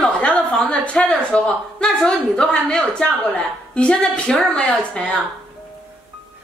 老家的房子拆的时候，那时候你都还没有嫁过来，你现在凭什么要钱呀？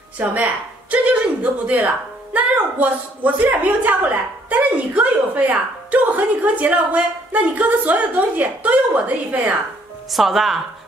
小妹，这就是你的不对了。那是我，我虽然没有嫁过来，但是你哥有份呀。这我和你哥结了婚，那你哥的所有的东西都有我的一份呀。嫂子，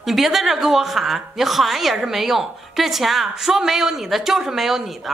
你别在这给我喊，你喊也是没用。这钱啊，说没有你的就是没有你的。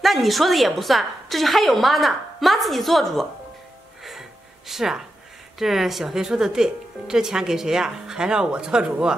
那你说的也不算，这是还有妈呢，妈自己做主。是啊，这小飞说的对，这钱给谁呀？还让我做主。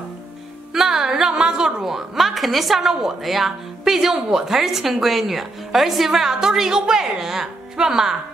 那让妈做主，妈肯定向着我的呀，毕竟我才是亲闺女，儿媳妇啊都是一个外人，是吧妈？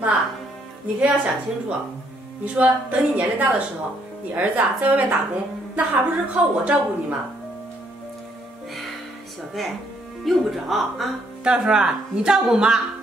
妈，你可要想清楚，你说等你年龄大的时候，你儿子啊在外面打工，那还不是靠我照顾你吗？小飞，用不着啊，到时候啊你照顾妈。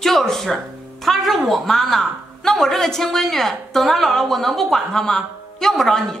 就是，她是我妈呢，我这个亲闺女，等她老了，我能不管她吗？用不着你。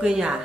闺女啊，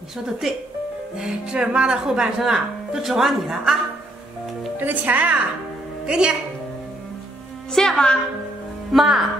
你说的对，哎，这妈的后半生啊，都指望你了啊！这个钱呀，给你，谢谢妈。妈，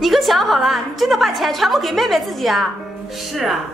你可想好了，你真的把钱全部给妹妹自己啊？是啊，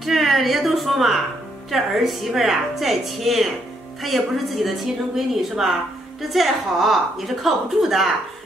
这人家都说嘛，这儿媳妇啊再亲，她也不是自己的亲生闺女是吧？这再好也是靠不住的。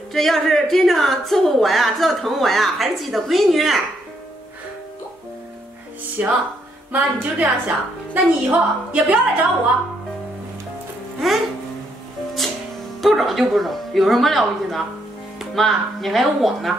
这要是真正伺候我呀，知道疼我呀，还是自己的闺女。行，妈，你就这样想，那你以后也不要来找我。哎，不找就不找，有什么了不起的？妈，你还有我呢。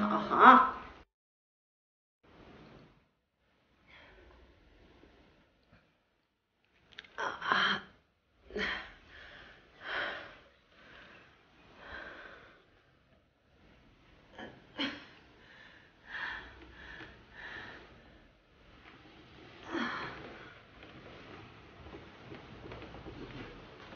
好好。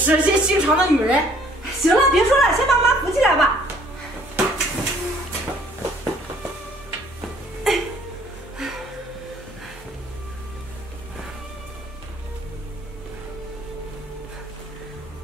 蛇蝎心肠的女人，行了，别说了，先把妈扶起来吧。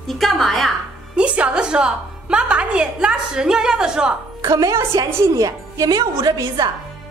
你干嘛呀？你小的时候，妈把你拉屎尿尿的时候，可没有嫌弃你，也没有捂着鼻子。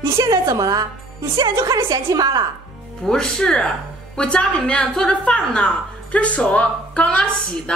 你现在怎么了？你现在就开始嫌弃妈了？不是，我家里面做着饭呢。这手刚刚洗的，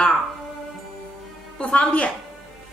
不方便，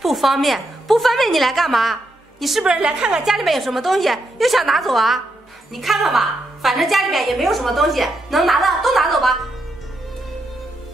不方便，不方便，你来干嘛？你是不是来看看家里面有什么东西，又想拿走啊？你看看吧，反正家里面也没有什么东西，能拿的都拿走吧。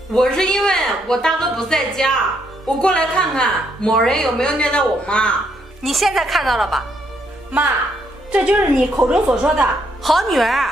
我是因为我大哥不在家，我过来看看某人有没有虐待我妈。你现在看到了吧，妈，这就是你口中所说的好女儿。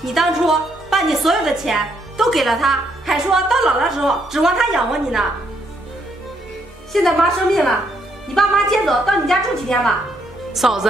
你当初把你所有的钱都给了他。还说到老的时候指望他养活你呢。现在妈生病了，你把妈接走到你家住几天吧。嫂子，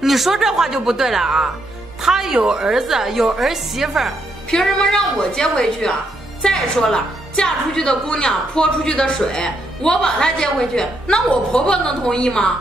你说这话就不对了啊！他有儿子有儿媳妇，凭什么让我接回去啊？再说了，嫁出去的姑娘泼出去的水，我把她接回去，那我婆婆能同意吗？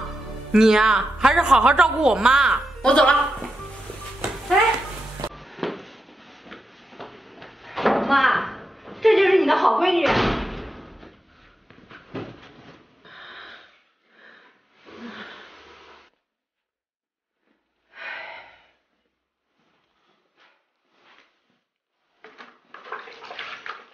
你呀，还是好好照顾我妈。我走了。哎，妈。这就是你的好闺女，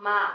妈，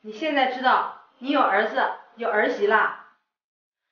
你现在知道。你有儿子，有儿媳了。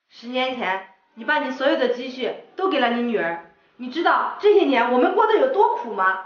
十年前，你把你所有的积蓄都给了你女儿，你知道这些年我们过得有多苦吗？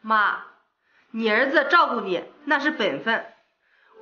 妈，你儿子照顾你那是本分，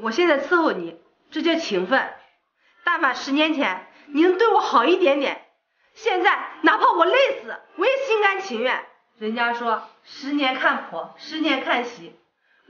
我现在伺候你这叫情分。但凡十年前你能对我好一点点，现在哪怕我累死，我也心甘情愿。人家说十年看婆，十年看媳，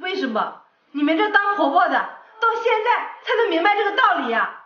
为什么？你们这当婆婆的，到现在才能明白这个道理呀！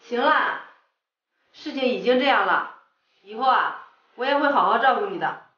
行了，事情已经这样了，以后啊，我也会好好照顾你的。